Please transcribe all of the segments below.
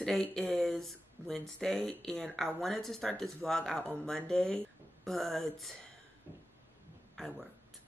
Today is Wednesday and I wanted to start this vlog out on Monday, but I worked.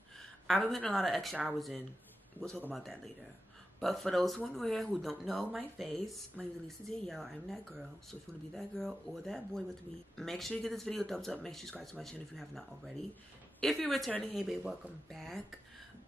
I've been putting a lot of extra hours in. We'll talk about that later. But for those who are here who don't know my face, my name is Alisa Danielle. I'm that girl. So if you want to be that girl or that boy with me, make sure you give this video a thumbs up. Make sure you subscribe to my channel if you have not already. If you're returning, hey babe, welcome back.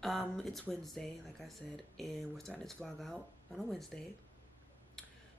Um, it's Wednesday, like I said, and we're starting this vlog out on a Wednesday.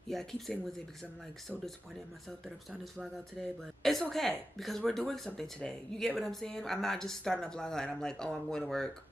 Yeah, I keep saying Wednesday because I'm like so disappointed in myself that I'm starting this vlog out today, but it's okay because we're doing something today. You get what I'm saying? I'm not just starting a vlog out and I'm like, oh, I'm going to work.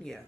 Yeah,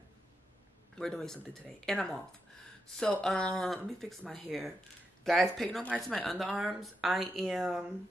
we're doing something today, and I'm off. So, um, let me fix my hair, guys. Pay no mind to my underarms. I am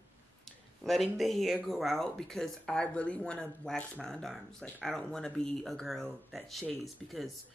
letting the hair grow out because I really want to wax my underarms. Like I don't want to be a girl that shaves because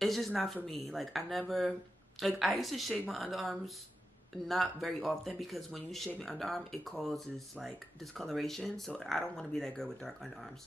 it's just not for me. Like I never like I used to shave my underarms not very often because when you shave your underarm it causes like discoloration. So I don't want to be that girl with dark underarms.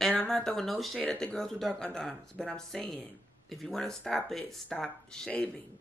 And I'm not throwing no shade at the girls with dark underarms, but I'm saying if you want to stop it, stop shaving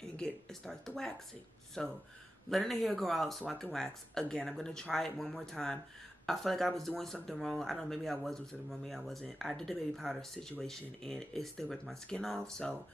and get it starts the waxing. So letting the hair grow out so I can wax. Again, I'm to try it one more time. I feel like I was doing something wrong. I don't know, maybe I was doing something wrong, maybe I wasn't. I did the baby powder situation and it still ripped my skin off. So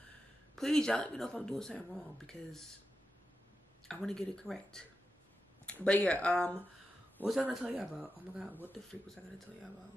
please, y'all let me know if I'm doing something wrong because I want to get it correct. But yeah, um, what was I gonna tell you about? Oh my god, what the freak was I gonna tell you about?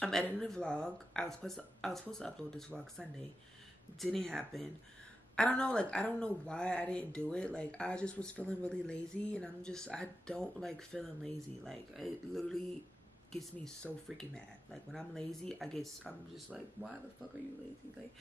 I'm editing a vlog. I was supposed to I was supposed to upload this vlog Sunday. Didn't happen. I don't know, like I don't know why I didn't do it. Like I just was feeling really lazy and I'm just I don't like feeling lazy. Like it literally gets me so freaking mad. Like when I'm lazy, I get I'm just like, why the fuck are you lazy? Like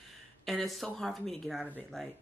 and it's so hard for me to get out of it. Like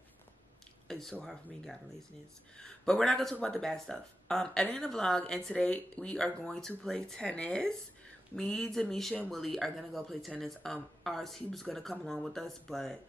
it's so hard for me to get out of laziness. But we're not gonna talk about the bad stuff. Um editing the vlog and today we are going to play tennis. Me, Demisha, and Willie are gonna go play tennis. Um ours he was gonna come along with us, but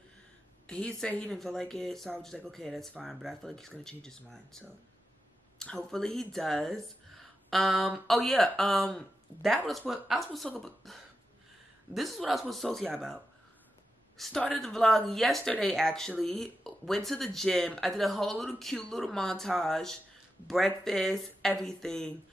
he said he didn't feel like it, so I was just like, okay, that's fine. But I feel like he's gonna change his mind, so hopefully he does. Um, oh yeah, um, that was what I was supposed to talk about. This is what I was supposed to talk to you about. Started the vlog yesterday, actually. Went to the gym. I did a whole little cute little montage, breakfast, everything.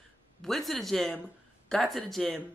Went to the gym. Got to the gym.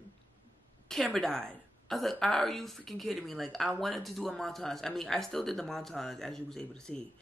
Camera died. I was like, are you freaking kidding me? Like, I wanted to do a montage. I mean, I still did the montage, as you was able to see.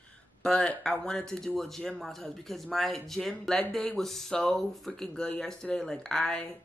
But I wanted to do a gym montage because my gym leg day was so freaking good yesterday. Like, I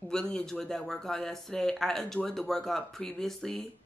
really enjoyed that workout yesterday. I enjoyed the workout previously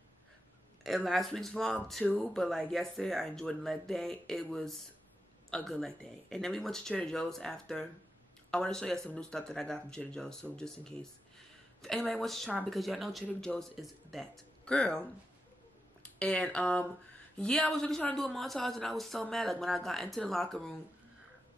in last week's vlog too. But, like, yesterday, I enjoyed leg day. It was a good leg day. And then we went to Trader Joe's after. I want to show you some new stuff that I got from Trader Joe's. So, just in case if anybody wants to try because y'all know Trader Joe's is that girl. And um yeah, I was really trying to do a montage and I was so mad. Like when I got into the locker room,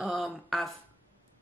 um, I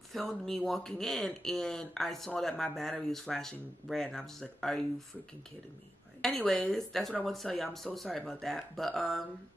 filmed me walking in and I saw that my battery was flashing red and I was just like, Are you freaking kidding me? Anyways, that's what I want to tell you. I'm so sorry about that. But um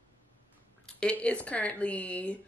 it is currently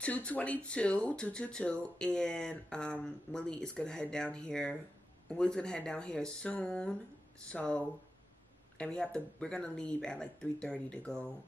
222, 222, and um Willie is gonna head down here we're gonna head down here soon. So, and we have to. We're gonna leave at like three thirty to go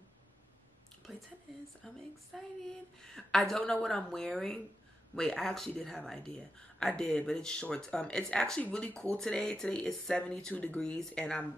play tennis. I'm excited. I don't know what I'm wearing. Wait, I actually did have an idea. I did, but it's short. Um, it's actually really cool today. Today is 72 degrees, and I'm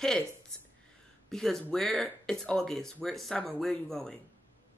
pissed because where it's August, where it's summer, where are you going?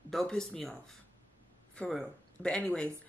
Don't piss me off, for real. But anyways,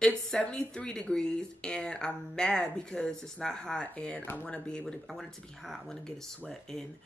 it's 73 degrees and I'm mad because it's not hot and I want to be able to I want it to be hot. I want to get a sweat in.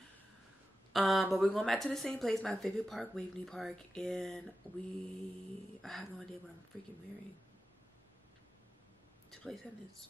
Um, but we're going back to the same place, my favorite park, Waveny Park, and we I have no idea what I'm freaking wearing to play tennis.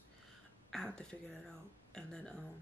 I have to figure that out. And then um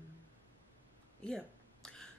yeah.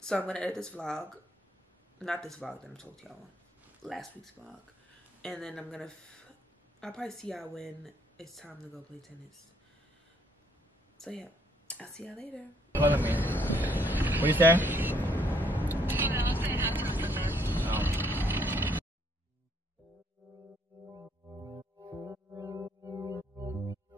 So I'm gonna edit this vlog. Not this vlog that I'm told y'all. Last week's vlog. And then I'm gonna I'll probably see y'all when it's time to go play tennis. So yeah, I'll see y'all later. Follow me. What you say?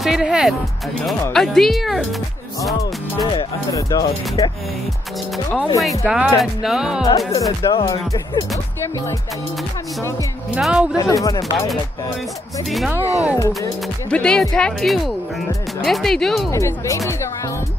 Straight ahead. A dog. A deer. Oh shit! I said a dog. Oh my god, no! I no. said a dog. Don't scare me like that. You have me thinking. No, I that's didn't a, run and buy like that. no. But they attack you. Yes, they If do. it's babies around,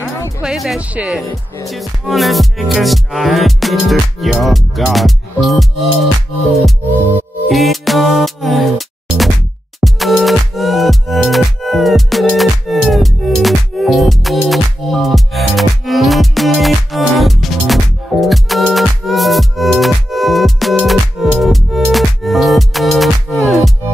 I don't play that shit. Just wanna take a stride through your garden.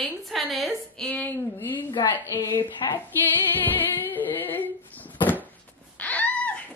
Playing tennis and we got a package. Ah,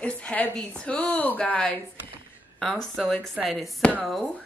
it's heavy too, guys. I'm so excited. So,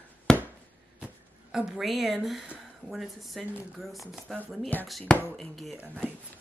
a brand wanted to send you girls some stuff. Let me actually go and get a knife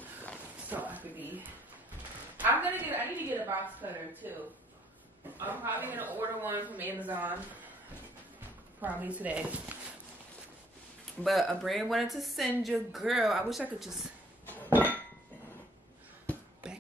so I could be. I'm gonna get. I need to get a box cutter too. I'm probably gonna order one from Amazon probably today. But a brand wanted to send your girl. I wish I could just back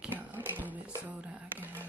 y'all up a little bit so that I can have.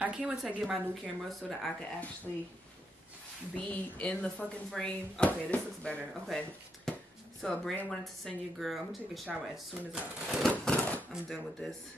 I can't wait to get my new camera so that I can actually be in the fucking frame. Okay, this looks better. Okay. So a brand wanted to send your girl. I'm gonna take a shower as soon as I I'm done with this.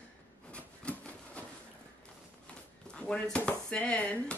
Wanted to send.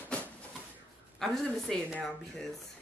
I'm just gonna say it now because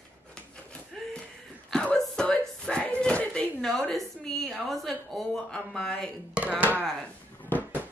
I was so excited that they noticed me. I was like, oh my god.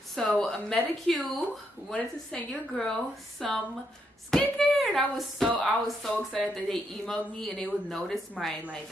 So Medicube wanted to send your girl some skincare, and I was so I was so excited that they emailed me and they would notice my like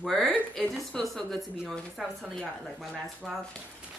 work. It just feels so good to be noticed. I was telling y'all like my last vlog.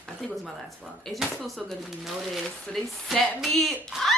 I think it was my last vlog. It just feels so good to be noticed. So they sent me. Oh.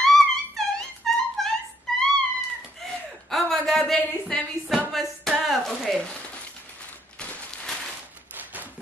Oh my god, babe, they sent me so much stuff. Okay.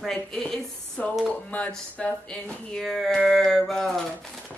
Like it is so much stuff in here. Uh,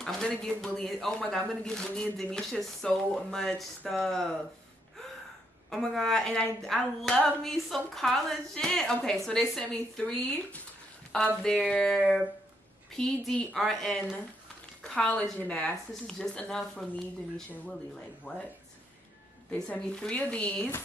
I'm gonna give Willie. Oh my god, I'm gonna give Willie and Demisha so much stuff. Oh my god, and I I love me some collagen. Okay, so they sent me three of their PDRN collagen masks. This is just enough for me, Demisha, and Willie. Like what? They sent me three of these.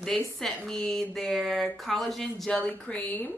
They sent me their collagen jelly cream.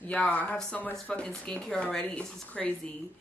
Y'all, I have so much fucking skincare already. This is crazy.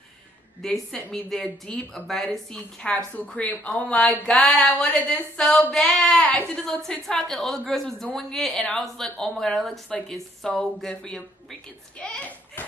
They sent me their deep vitamin C capsule cream. Oh my god, I wanted this so bad. I did this on TikTok and all the girls was doing it, and I was like, oh my god, that looks like it's so good for your freaking skin.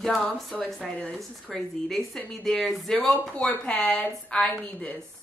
Y'all, I'm so excited. Like, this is crazy. They sent me their zero pore pads. I need this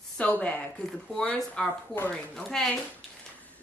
so bad because the pores are pouring. Okay.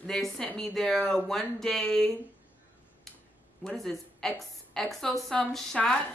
They sent me their one day. What is this? Ex exosome shot.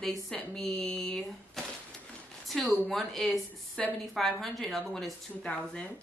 They sent me two. One is seventy five hundred. Another one is two thousand.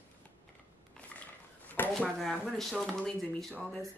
Oh my god! I'm gonna show Willie and Demisha all this.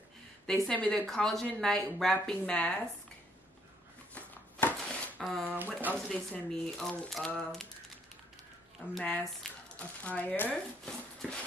They sent me their collagen night wrapping mask. Um, what else did they send me? Oh, uh, a mask fire,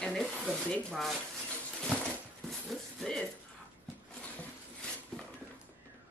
and this is a big box. What's this?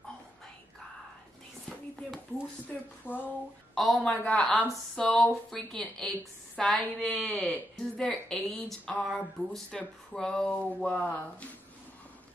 Oh my god, they sent me their Booster Pro. Oh my god, I'm so freaking excited. This is their AGE-R Booster Pro. Uh,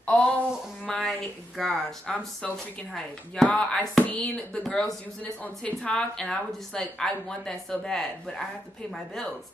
Oh my gosh, I'm so freaking hyped. Y'all, I seen the girls using this on TikTok and I was just like, I want that so bad, but I have to pay my bills.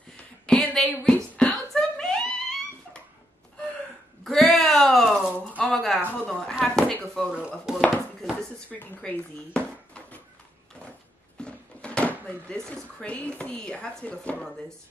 And they reached out to me. Girl, oh my god, hold on. I have to take a photo of all this because this is freaking crazy. This is crazy. I have to take a photo of this.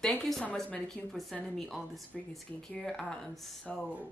Thank you so much, Medicube, for sending me all this freaking skincare. I am so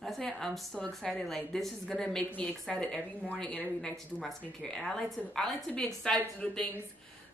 I say I'm so excited. Like this is gonna make me excited every morning and every night to do my skincare. And I like to I like to be excited to do things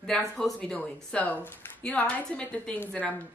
that I'm supposed to be doing. So, you know, I like to make the things that I'm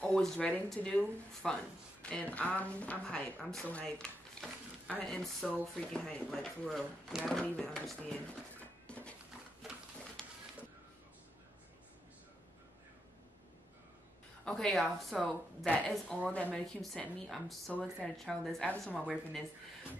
always dreading to do fun. And I'm I'm hype. I'm so hype. I am so freaking hype. Like for real. Yeah, I don't even understand. Okay, y'all. So that is all that Medicube sent me. I'm so excited to try this. I just want my boyfriend this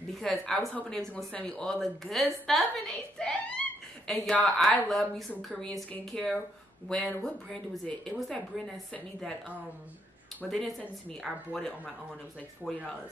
because I was hoping they was gonna send me all the good stuff, and they said. And y'all, I love me some Korean skincare. When what brand was it? It was that brand that sent me that. Um, well, they didn't send it to me. I bought it on my own. It was like forty dollars.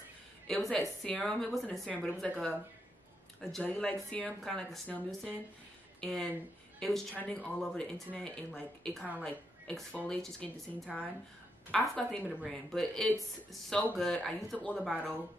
It was that serum. It wasn't a serum, but it was like a a jelly like serum, kind of like a snail mucin, and it was trending all over the internet. And like it kind of like exfoliates your skin at the same time. I forgot the name of the brand, but it's so good. I used up all the bottle,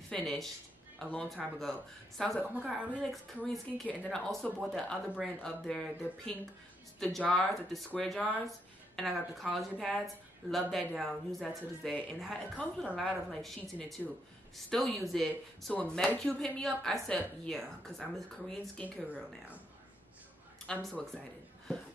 finished a long time ago. So I was like, oh my god, I really like Korean skincare. And then I also bought that other brand of their the pink, the jars, like the square jars, and I got the collagen pads. Love that down. Use that to this day, and it comes with a lot of like sheets in it too. Still use it. So when Medicube hit me up, I said, yeah, because I'm a Korean skincare girl now. I'm so excited.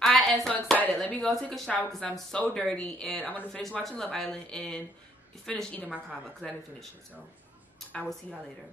I am so excited. Let me go take a shower because I'm so dirty and I'm going to finish watching Love Island and finish eating my Cava because I didn't finish it. So I will see y'all later.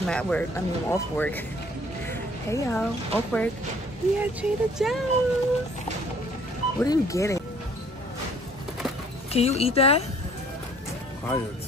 I'm at work. I mean, I'm off work. Hey y'all, off work. We at Trader Joe's. What are you getting? Can you eat that? Quiet.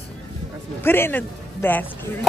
Put it in the basket.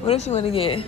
What else you want to get?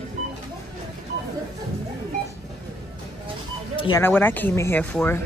Yeah, know what I came in here for.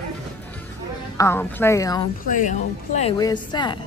I don't play, I don't play, I don't play. Where's that?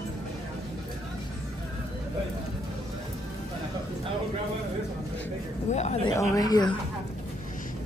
Where are they? Right here.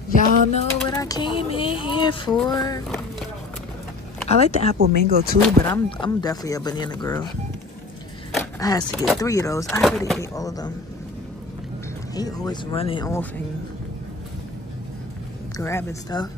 Y'all know what I came in here for. I like the apple mango too, but I'm I'm definitely a banana girl. I had to get three of those. I already ate all of them. He always running off and grabbing stuff.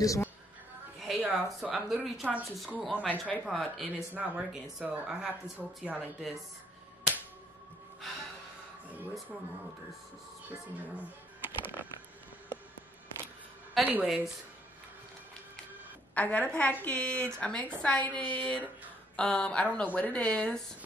One. Hey y'all, so I'm literally trying to screw on my tripod and it's not working. So I have to talk to y'all like this. Like, what's going on with this? This is pissing me off. Anyways, I got a package. I'm excited. Um, I don't know what it is.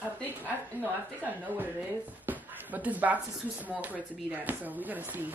I think I know I think I know what it is, but this box is too small for it to be that. So we're gonna see.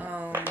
Um,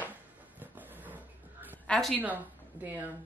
actually no, damn.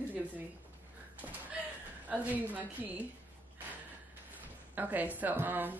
Just give it to me. I was gonna use my key. Okay, so um.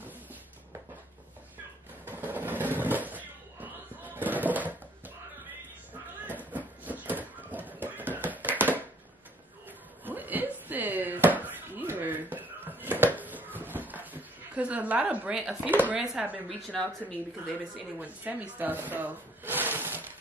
Cause a lot of brand, a few brands have been reaching out to me because they've been want to send me stuff. So,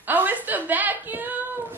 oh, it's the vacuum.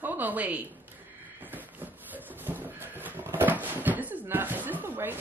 Hold on, wait. This is not. Is this the right?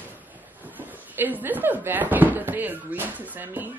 Is this the vacuum that they agreed to send me?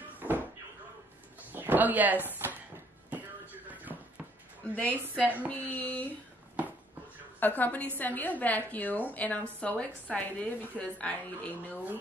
Oh yes. They sent me a company sent me a vacuum and I'm so excited because I need a new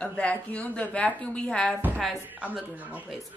a vacuum. The vacuum we have has I'm looking in the wrong place.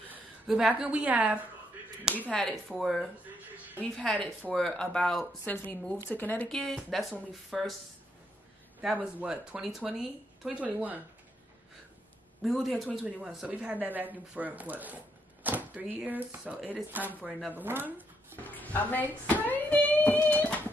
The vacuum we have, we've had it for we've had it for about since we moved to Connecticut. That's when we first that was what 2020 2021 we moved here in 2021 so we've had that vacuum for what three years so it is time for another one i'm excited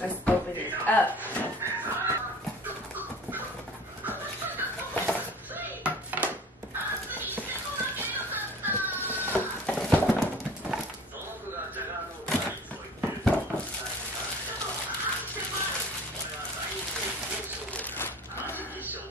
let's open it up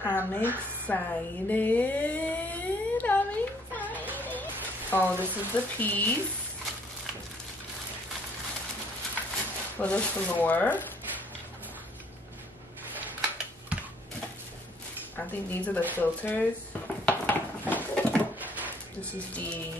I'm excited. I'm excited. Oh, this is the piece for the floor. I think these are the filters. This is the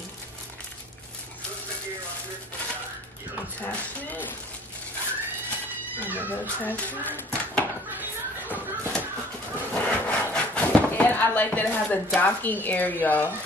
attachment. Another attachment. And I like that it has a docking area.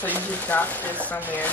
So you just dock this somewhere.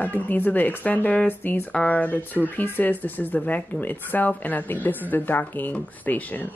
I think these are the extenders. These are the two pieces. This is the vacuum itself. And I think this is the docking station.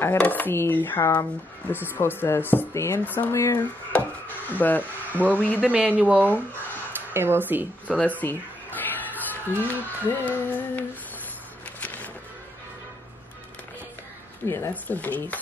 I gotta see how I'm, this is supposed to stand somewhere. But we'll read the manual and we'll see. So let's see. This. Yeah, that's the base.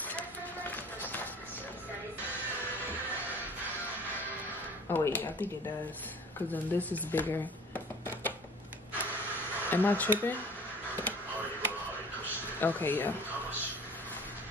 Oh wait, I think it does. Cause then this is bigger. Am I tripping? Okay, yeah.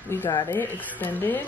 We got it extended.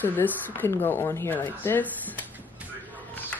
So this can go on here like this.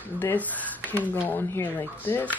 This can go on here like this.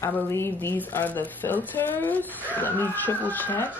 I believe these are the filters. Let me triple check.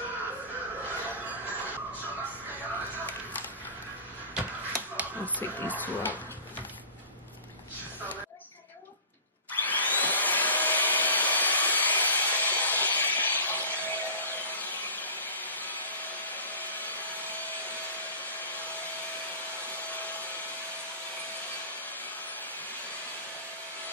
Take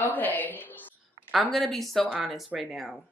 Okay. I'm going to be so honest right now.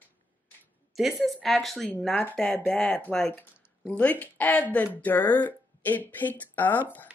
This is actually not that bad. Like, look at the dirt it picked up.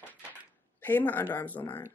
Pay my underarms on mine.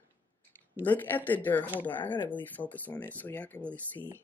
Look at the dirt. Hold on. I got to really focus on it so y'all can really see.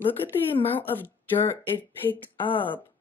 Look at the amount of dirt it picked up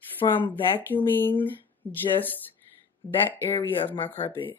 from vacuuming just that area of my carpet.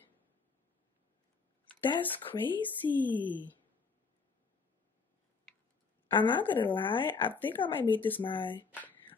That's crazy. I'm not gonna lie. I think I might make this my.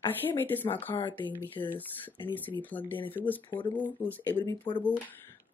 I can't make this my car thing because it needs to be plugged in. If it was portable, if it was able to be portable,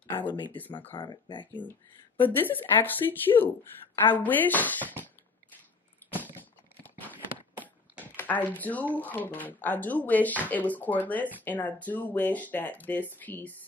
I would make this my car vacuum. But this is actually cute. I wish. I do. Hold on. I do wish it was cordless, and I do wish that this piece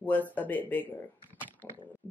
was a bit bigger.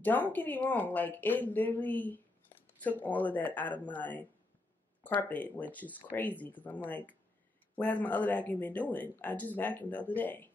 Don't get me wrong. Like it literally took all of that out of my carpet, which is crazy because I'm like, what has my other vacuum been doing? I just vacuumed the other day.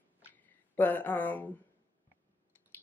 But um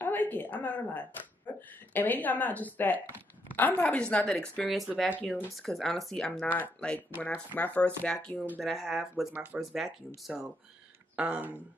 I like it. I'm not gonna lie. And maybe I'm not just that I'm probably just not that experienced with vacuums because honestly I'm not like when I my first vacuum that I have was my first vacuum. So um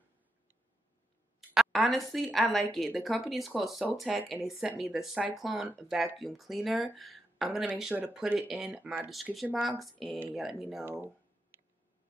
honestly I like it. The company is called Soltech and they sent me the Cyclone vacuum cleaner. I'm gonna make sure to put it in my description box and y'all let me know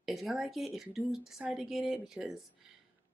if y'all like it, if you do decide to get it, because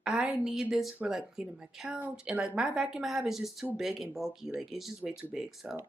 I need this for like cleaning my couch and like my vacuum I have is just too big and bulky. Like it's just way too big. So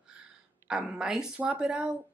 I might swap it out.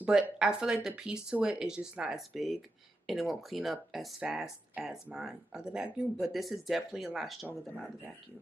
But I feel like the piece to it is just not as big and it won't clean up as fast as my other vacuum. But this is definitely a lot stronger than my other vacuum.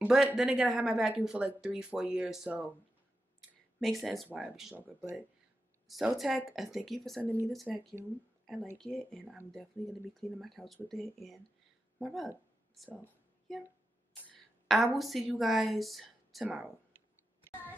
But then again, I had my vacuum for like three, four years, so makes sense why I'd be stronger. But Soltech, I thank you for sending me this vacuum. I like it, and I'm definitely gonna be cleaning my couch with it and my rug. So yeah, I will see you guys tomorrow.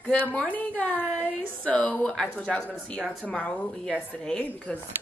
Good morning, guys. So I told you I was gonna see y'all tomorrow. Yesterday because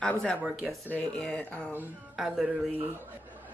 I was at work yesterday and um I literally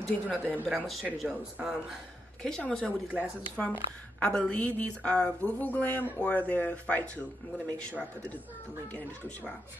didn't do nothing, but I went to Trader Joe's. Um, in case y'all want to know where these glasses are from, I believe these are Vuvu Glam or they're Fytoo. I'm gonna make sure I put the, the link in the description box.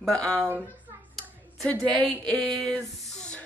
But um, today is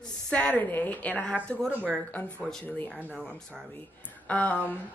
Saturday and I have to go to work. Unfortunately, I know. I'm sorry. Um,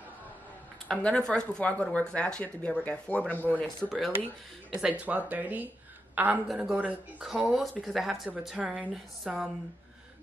I'm gonna first before I go to work because I actually have to be at work at four, but I'm going there super early. It's like 12:30. I'm gonna go to Kohl's because I have to return some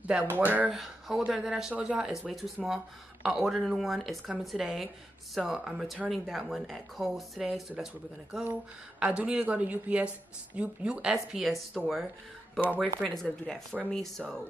that water holder that I showed y'all is way too small. I ordered a new one. It's coming today. So I'm returning that one at Kohl's today. So that's where we're going to go. I do need to go to UPS, USPS store. But my boyfriend is going to do that for me. So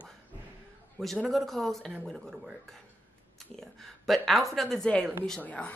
we're just going to go to Kohl's and I'm going to go to work. Yeah. But outfit of the day, let me show y'all.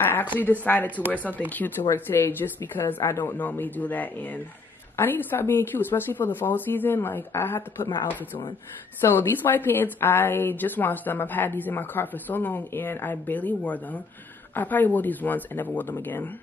I actually decided to wear something cute to work today just because I don't normally do that. And I need to start being cute, especially for the fall season. Like, I have to put my outfits on. So, these white pants, I just washed them. I've had these in my car for so long, and I barely wore them. I probably wore these once and never wore them again.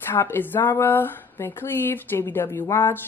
Top is Zara, Van Cleef, JBW watch.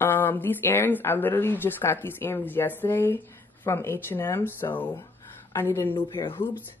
Um, these earrings, I literally just got these earrings yesterday from H&M, so I need a new pair of hoops.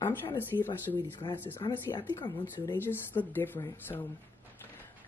I'm trying to see if I should wear these glasses. Honestly, I think I want to. They just look different, so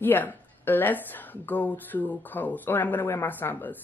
yeah let's go to Kohl's. Oh, I'm gonna wear my Sambas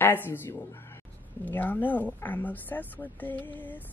as usual. Y'all know I'm obsessed with this.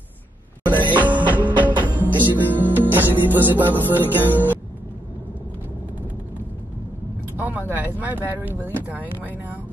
Oh my god, is my battery really dying right now?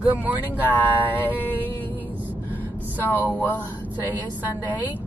Good morning, guys. So uh, today is Sunday.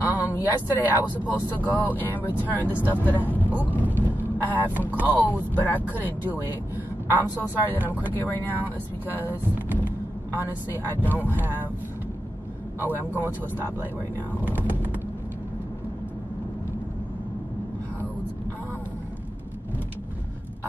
Um, yesterday I was supposed to go and return the stuff that I. Ooh, I had from Kohl's, but I couldn't do it. I'm so sorry that I'm crooked right now. It's because, honestly, I don't have... Oh, wait, I'm going to a stoplight right now. Hold on.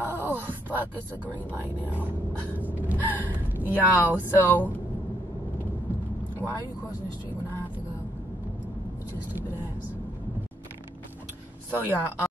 Oh, fuck, it's a green light now. Y'all, so... Why are you crossing the street when I have to go? With your stupid ass. So, y'all... Um,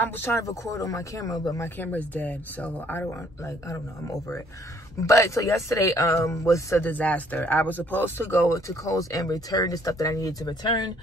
I was trying to record on my camera, but my camera is dead. So I don't like I don't know. I'm over it. But so yesterday um was a disaster. I was supposed to go to Kohl's and return the stuff that I needed to return,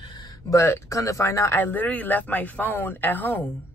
but come to find out, I literally left my phone at home.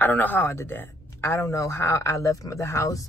I don't know how I did that. I don't know how I left the house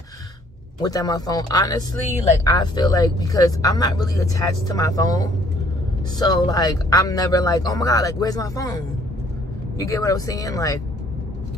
without my phone. Honestly, like I feel like because I'm not really attached to my phone, so like I'm never like, oh my god, like where's my phone? You get what I'm saying? Like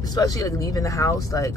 especially like leaving the house, like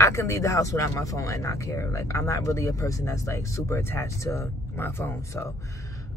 I can leave the house without my phone and not care. Like I'm not really a person that's like super attached to my phone. So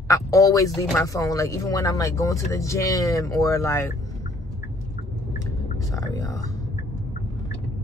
I always leave my phone. Like even when I'm like going to the gym or like sorry y'all.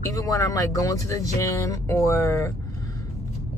Even when I'm like going to the gym or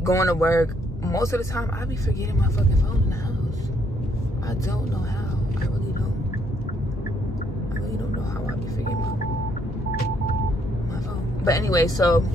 going to work, most of the time I be forgetting my fucking phone in the house. I don't know how. I really don't. I really don't know how I be forgetting my but anyway, so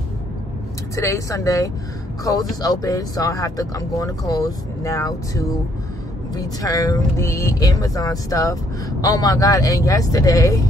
today's Sunday. Kohl's is open, so I have to. I'm going to Kohl's now to return the Amazon stuff. Oh my god! And yesterday,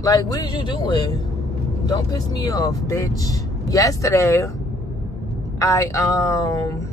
like, what did you doing? Don't piss me off, bitch. Yesterday, I um.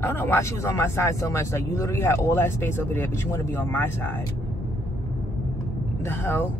I don't know why she was on my side so much. Like, you literally had all that space over there, but you want to be on my side. The hell?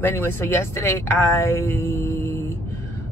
But anyway, so yesterday I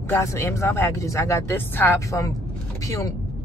got some Amazon packages. I got this top from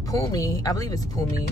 Pumi. I believe it's Pumi.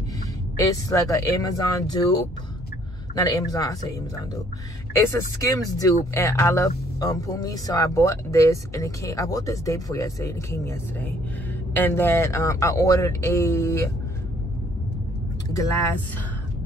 It's like an Amazon dupe. Not an Amazon, I say Amazon dupe. It's a Skims dupe and I love um, Pumi. So I bought this and it came, I bought this day before yesterday and it came yesterday. And then um, I ordered a glass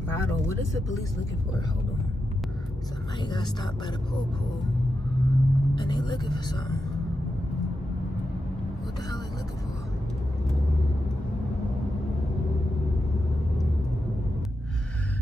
bottle. What is the police looking for? Hold on. Somebody got stopped by the pool pool and they looking for something. What the hell are they looking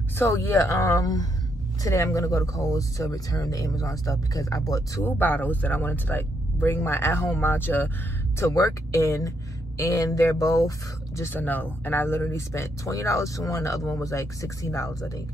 for? So yeah, um, today I'm gonna go to Kohl's to return the Amazon stuff because I bought two bottles that I wanted to like bring my at-home matcha to work in and they're both just a no. And i literally spent $20 for one. The other one was like $16 i think.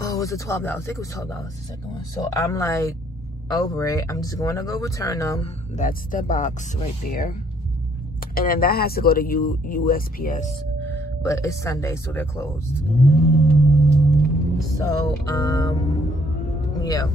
Oh it was it $12 i think it was $12 the second one. So i'm like over it. I'm just going to go return them. That's the box right there. And then that has to go to U USPS. But it's Sunday, so they're closed. So, um, yeah.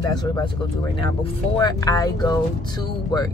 That's what we're about to go do right now. Before I go to work.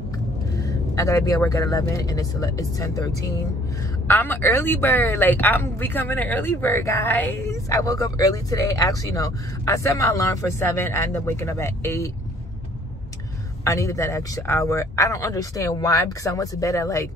I gotta be at work at 11 and it's it's 10 13 i'm an early bird like i'm becoming an early bird guys i woke up early today actually no i set my alarm for 7 i ended up waking up at 8 I needed that extra hour. I don't understand why because I went to bed at like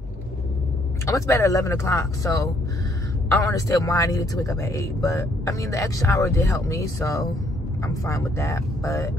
I went to bed at 11 o'clock, so I don't understand why I needed to wake up at 8. But, I mean, the extra hour did help me, so I'm fine with that. But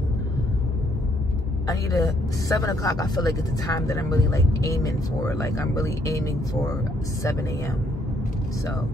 I need a 7 o'clock, I feel like it's the time that I'm really, like, aiming for. Like, I'm really aiming for 7 a.m. So,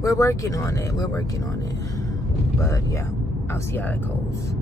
we're working on it. We're working on it. But, yeah, I'll see how it goes.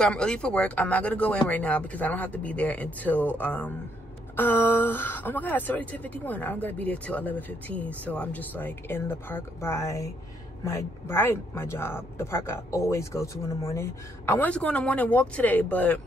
So I'm early for work. I'm not gonna go in right now because I don't have to be there until um uh oh my god, it's already 10:51. I don't gotta be there till 11:15. So I'm just like in the park by my by my job, the park I always go to in the morning. I wanted to go on a morning walk today, but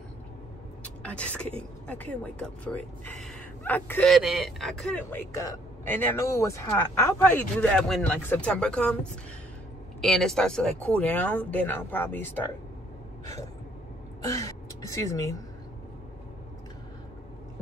I just couldn't. I couldn't wake up for it. I couldn't. I couldn't wake up, and I knew it was hot. I'll probably do that when like September comes and it starts to like cool down. Then I'll probably start excuse me.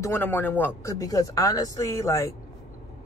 Doing a morning walk because honestly like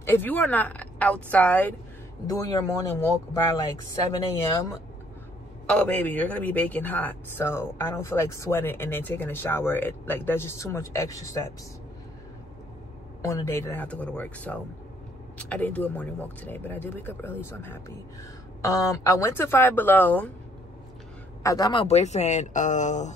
if you are not outside doing your morning walk by like 7 a.m oh baby you're gonna be baking hot. So i don't feel like sweating and then taking a shower. It like that's just too much extra steps on a day that i have to go to work. So i didn't do a morning walk today but i did wake up early so i'm happy. Um i went to five below. I got my boyfriend uh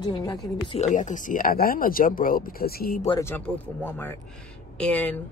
Damn, y'all can't even see. Oh, y'all can see it. I got him a jump rope because he bought a jump rope from Walmart and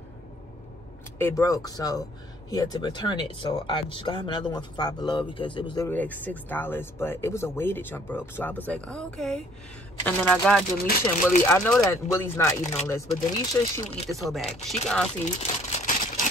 it broke. So he had to return it. So I just got him another one for Five Below because it was literally like $6, but it was a weighted jump rope. So I was like, oh, okay. And then I got Demisha and Willie. I know that Willie's not eating all this, but Demisha, she will eat this whole bag. She can honestly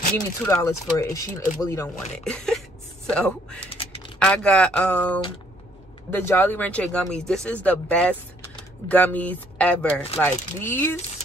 give me $2 for it if she if Willie don't want it. so I got um the Jolly Rancher gummies. This is the best gummies ever. Like these,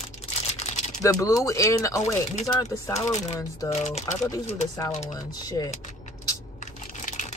the blue and, oh wait, these aren't the sour ones though. I thought these were the sour ones. Shit.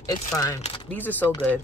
It's fine. These are so good.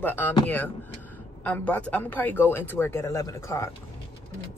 But um, yeah. I'm about to, I'm gonna probably go into work at 11 o'clock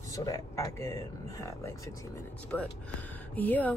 so that I can have like 15 minutes. But yeah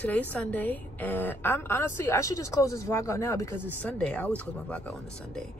today's Sunday, and I'm honestly I should just close this vlog out now because it's Sunday. I always close my vlog out on a Sunday.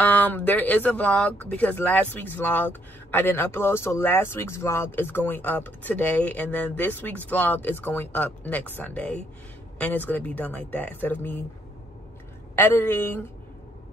Um, there is a vlog because last week's vlog I didn't upload, so last week's vlog is going up today, and then this week's vlog is going up next Sunday, and it's gonna be done like that instead of me editing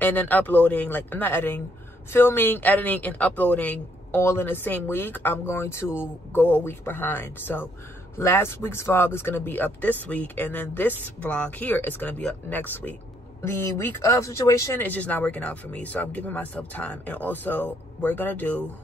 and then uploading. Like I'm not editing, filming, editing, and uploading all in the same week. I'm going to go a week behind, so last week's vlog is going to be up this week and then this vlog here is going to be up next week. The week of situation is just not working out for me so i'm giving myself time. And also we're gonna do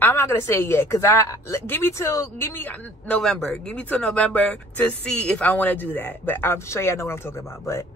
i'm not gonna say yet because i give me till give me november. Give me till november to see if i want to do that. But i'm sure y'all know what i'm talking about but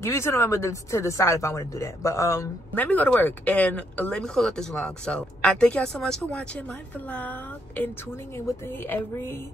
give me till November to, to decide if I want to do that. But um, let me go to work and let me close up this vlog. So I thank y'all so much for watching my vlog and tuning in with me every.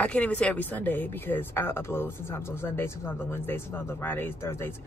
I can't even say every Sunday because I upload sometimes on Sundays, sometimes on Wednesdays, sometimes on Fridays, Thursdays.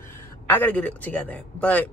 I gotta get it together. But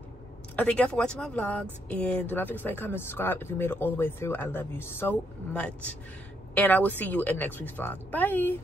I thank y'all for watching my vlogs and do not forget to comment, subscribe if you made it all the way through. I love you so much. And I will see you in next week's vlog. Bye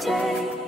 take.